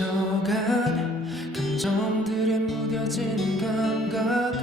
스쳐간 감정들에 무뎌지는 감각.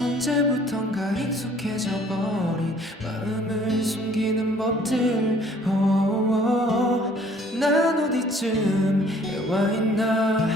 언제부턴가 익숙해져 버린 마음을 숨기는 법들. 오, 난 어디쯤에 와 있나.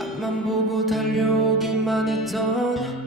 앞만 보고 달려오기만 했던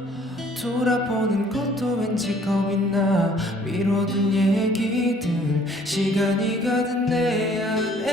돌아보는 것도 왠지 겁이 나. 미뤄둔 얘기들 시간이 가든 내 안엔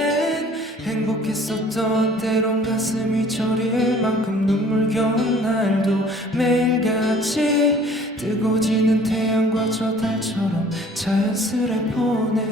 행복했었던 때론 가슴이 저릴 만큼 눈물겨운 날도 매일같이 뜨고 지는 태양과 저 달처럼 자연스레 보내.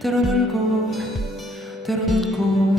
때론 울고 때론 웃고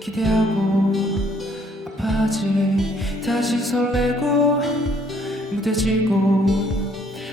기대하고 아파하지. 다시 설레고 무뎌지고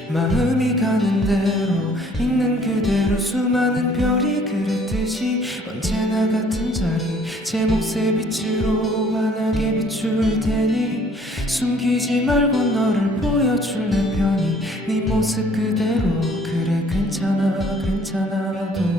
마음이 가는 대로 있는 그대로 수많은 별이 그랬듯이 언제나 같은 자리 제 몫의 빛으로 환하게 비출 테니 숨기지 말고 너를 보여줄래 편히? 네 모습 그대로 그래 괜찮아 괜찮아도